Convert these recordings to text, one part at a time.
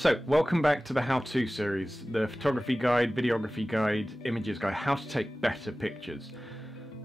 So, welcome back to the how-to series, the photography guide, videography guide, images guide, how to take better pictures.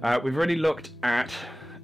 Uh, we've already looked at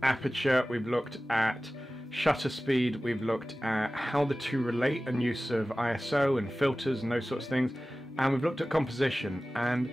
aperture, we've looked at shutter speed, we've looked at how the two relate and use of ISO and filters and those sorts of things, and we've looked at composition, and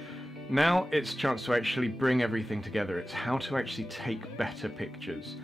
now it's a chance to actually bring everything together. It's how to actually take better pictures.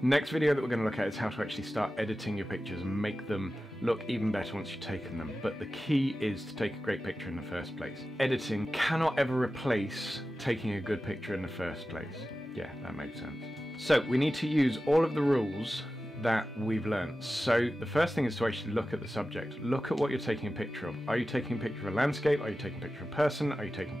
Next video that we're going to look at is how to actually start editing your pictures and make them look even better once you've taken them. But the key is to take a great picture in the first place. Editing cannot ever replace taking a good picture in the first place. Yeah, that makes sense. So we need to use all of the rules that we've learned. So the first thing is to actually look at the subject. Look at what you're taking a picture of. Are you taking a picture of a landscape? Are you taking a picture of a person? Are you taking a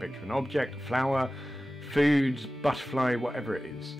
picture of an object, a flower, food, butterfly, whatever it is?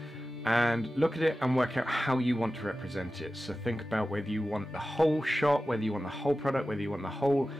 And look at it and work out how you want to represent it. So think about whether you want the whole shot, whether you want the whole product, whether you want the whole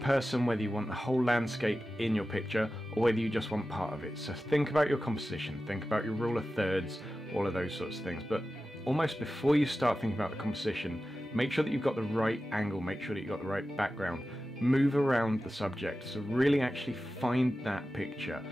person, whether you want the whole landscape in your picture, or whether you just want part of it. So think about your composition, think about your rule of thirds, all of those sorts of things. But almost before you start thinking about the composition, make sure that you've got the right angle, make sure that you've got the right background. Move around the subject, so really actually find that picture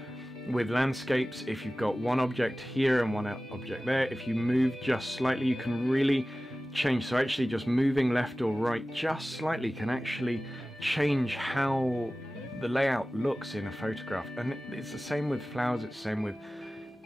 with landscapes, if you've got one object here and one object there, if you move just slightly, you can really change. So actually just moving left or right just slightly can actually change how the layout looks in a photograph. And it's the same with flowers, it's the same with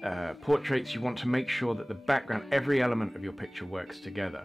uh, portraits. You want to make sure that the background, every element of your picture works together.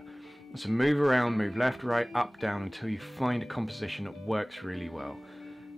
So move around, move left, right, up, down until you find a composition that works really well.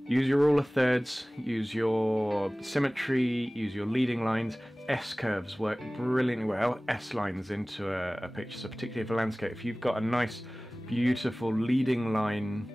Use your rule of thirds, use your symmetry, use your leading lines. S-curves work brilliantly well, S-lines into a, a picture, so particularly for landscape, if you've got a nice, beautiful leading line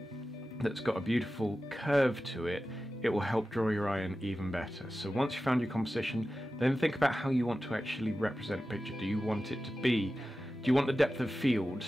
that's got a beautiful curve to it, it will help draw your eye in even better. So once you've found your composition, then think about how you want to actually represent picture. Do you want it to be, do you want the depth of field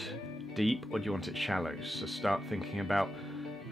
deep or do you want it shallow? So start thinking about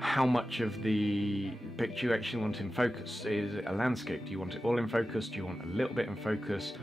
how much of the picture you actually want in focus. Is it a landscape? Do you want it all in focus? Do you want a little bit in focus?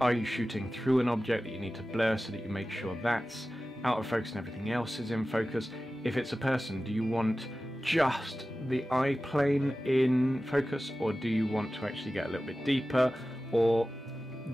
Are you shooting through an object that you need to blur so that you make sure that's out of focus and everything else is in focus? If it's a person, do you want just the eye plane in focus or do you want to actually get a little bit deeper or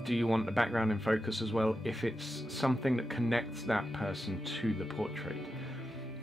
do you want the background in focus as well if it's something that connects that person to the portrait?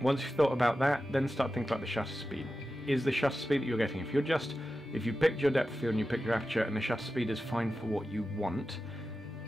Once you've thought about that, then start thinking about the shutter speed. Is the shutter speed that you're getting, if you're just, if you picked your depth field and you picked your aperture and the shutter speed is fine for what you want,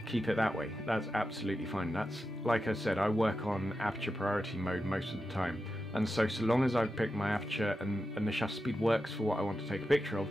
keep it that way. That's absolutely fine. That's, like I said, I work on aperture priority mode most of the time. And so, so long as I've picked my aperture and, and the shutter speed works for what I want to take a picture of,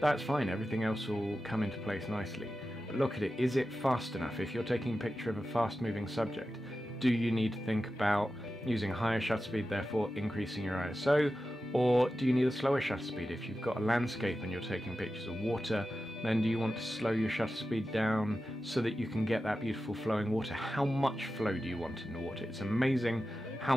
that's fine. Everything else will come into place nicely. But look at it. Is it fast enough? If you're taking a picture of a fast moving subject, do you need to think about using a higher shutter speed, therefore increasing your ISO? Or do you need a slower shutter speed? If you've got a landscape and you're taking pictures of water, then do you want to slow your shutter speed down so that you can get that beautiful flowing water? How much flow do you want in the water? It's amazing how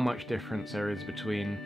much difference there is between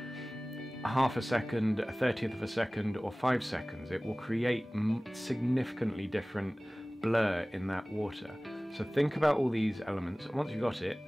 a half a second, a thirtieth of a second, or five seconds. It will create significantly different blur in that water. So think about all these elements. Once you've got it,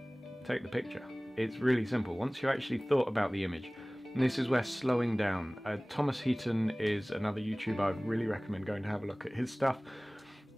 take the picture. It's really simple. Once you actually thought about the image, and this is where slowing down. Uh, Thomas Heaton is another YouTuber I'd really recommend going to have a look at his stuff.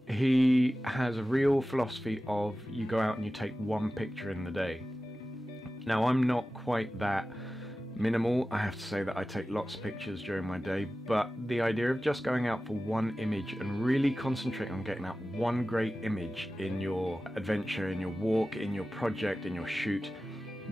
He has a real philosophy of you go out and you take one picture in the day. Now I'm not quite that minimal. I have to say that I take lots of pictures during my day, but the idea of just going out for one image and really concentrating on getting that one great image in your adventure, in your walk, in your project, in your shoot,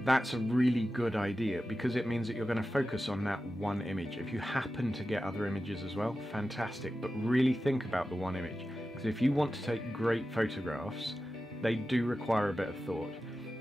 that's a really good idea because it means that you're going to focus on that one image. If you happen to get other images as well, fantastic, but really think about the one image. Because if you want to take great photographs, they do require a bit of thought.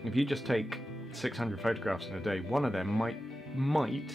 If you just take 600 photographs in a day, one of them might might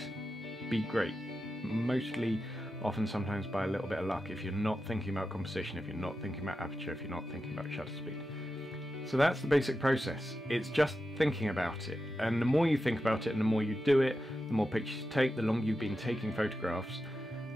be great. Mostly, often sometimes by a little bit of luck if you're not thinking about composition, if you're not thinking about aperture, if you're not thinking about shutter speed. So that's the basic process. It's just thinking about it. And the more you think about it and the more you do it, the more pictures you take, the longer you've been taking photographs,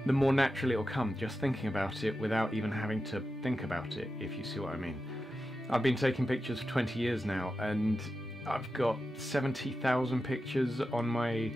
the more naturally it'll come, just thinking about it without even having to think about it, if you see what I mean. I've been taking pictures for 20 years now and I've got 70,000 pictures on my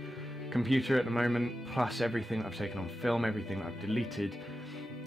computer at the moment, plus everything I've taken on film, everything I've deleted.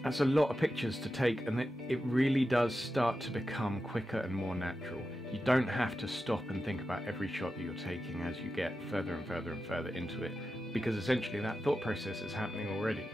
That's a lot of pictures to take, and it, it really does start to become quicker and more natural. You don't have to stop and think about every shot that you're taking as you get further and further and further into it, because essentially that thought process is happening already.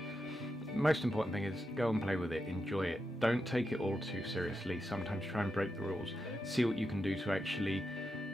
Most important thing is go and play with it, enjoy it. Don't take it all too seriously. Sometimes try and break the rules. See what you can do to actually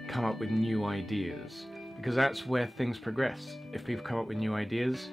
come up with new ideas because that's where things progress. If people come up with new ideas,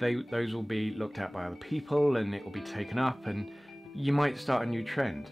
they those will be looked at by other people and it will be taken up and you might start a new trend.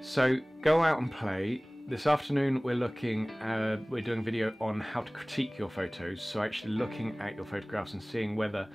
So go out and play. This afternoon we're looking uh, we're doing a video on how to critique your photos. So actually looking at your photographs and seeing whether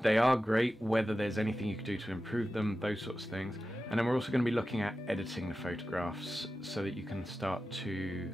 they are great, whether there's anything you could do to improve them, those sorts of things. And then we're also going to be looking at editing the photographs so that you can start to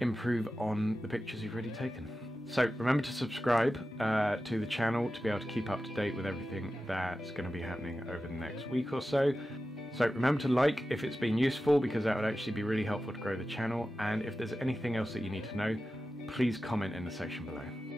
improve on the pictures you've already taken. So remember to subscribe uh, to the channel to be able to keep up to date with everything that's going to be happening over the next week or so. So remember to like if it's been useful because that would actually be really helpful to grow the channel and if there's anything else that you need to know please comment in the section below.